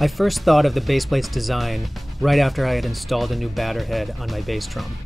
I first thought of the bass plate's design right after I had installed a new batter head on my bass drum.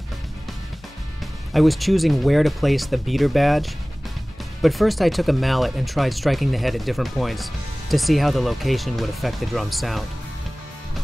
I was choosing where to place the beater badge, but first I took a mallet and tried striking the head at different points to see how the location would affect the drum sound.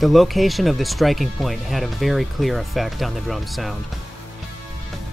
The location of the striking point had a very clear effect on the drum sound.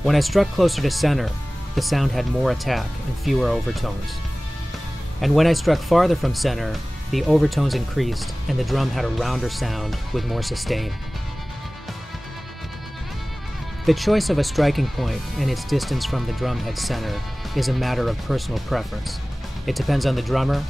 When I struck closer to center, the sound had more attack and fewer overtones. And when I struck farther from center, the overtones increased and the drum had a rounder sound with more sustain. The choice of a striking point and its distance from the drum head center is a matter of personal preference. It depends on the drummer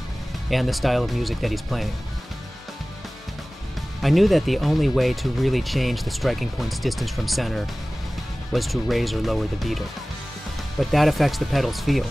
and the style of music that he's playing. I knew that the only way to really change the striking point's distance from center was to raise or lower the beater. But that affects the pedal's feel.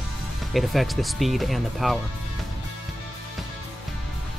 It affects the speed and the power.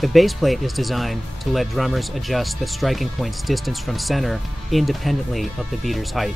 The bass plate is designed to let drummers adjust the striking point's distance from center independently of the beater's height.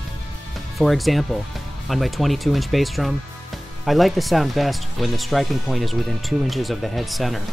For example, on my 22 inch bass drum, I like the sound best when the striking point is within 2 inches of the head center,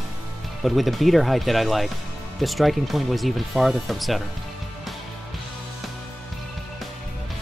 but with the beater height that I like, the striking point was even farther from center.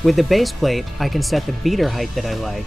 With the bass plate, I can set the beater height that I like,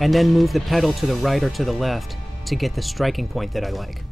and then move the pedal to the right or to the left to get the striking point that I like,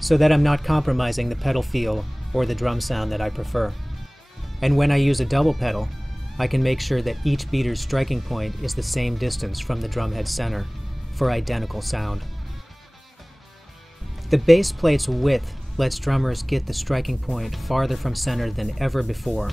so that I'm not compromising the pedal feel or the drum sound that I prefer. And when I use a double pedal, I can make sure that each beater's striking point is the same distance from the drumhead center for identical sound. The bass plate's width lets drummers get the striking point farther from center than ever before.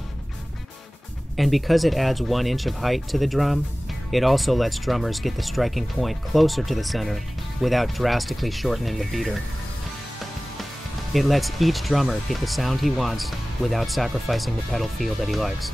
And because it adds one inch of height to the drum, it also lets drummers get the striking point closer to the center without drastically shortening the beater. It lets each drummer get the sound he wants without sacrificing the pedal feel that he likes.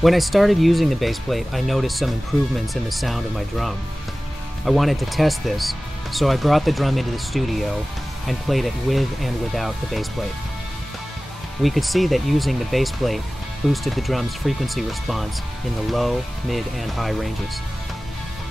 When I started using the bass plate, I noticed some improvements in the sound of my drum. I wanted to test this, so I brought the drum into the studio and played it with and without the bass plate. We could see that using the bass plate boosted the drum's frequency response in the low, mid, and high ranges.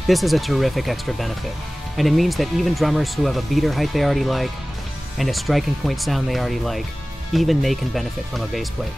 This is a terrific extra benefit, and it means that even drummers who have a beater height they already like and a striking point sound they already like, even they can benefit from a bass plate.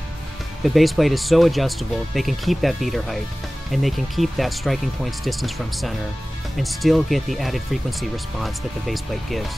The bass plate is so adjustable, they can keep that beater height, and they can keep that striking point's distance from center, and still get the added frequency response that the bass plate gives.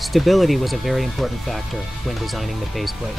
Stability was a very important factor when designing the bass plate.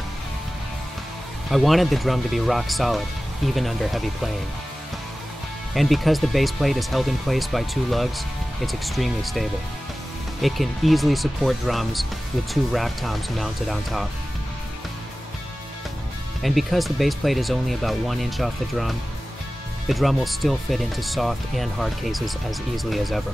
I wanted the drum to be rock solid, even under heavy playing. And because the bass plate is held in place by two lugs, it's extremely stable. It can easily support drums with two rack toms mounted on top. And because the bass plate is only about one inch off the drum, the drum will still fit into soft and hard cases as easily as ever.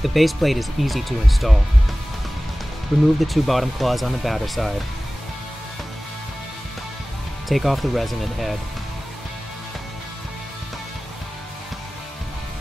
The bass plate is easy to install. Remove the two bottom claws on the batter side. Take off the resonant head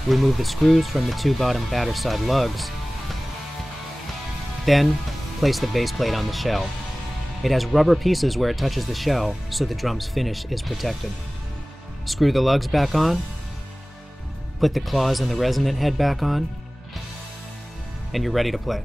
remove the screws from the two bottom batter side lugs. Then, place the bass plate on the shell. It has rubber pieces where it touches the shell, so the drum's finish is protected. Screw the lugs back on, put the claws and the resonant head back on, and you're ready to play.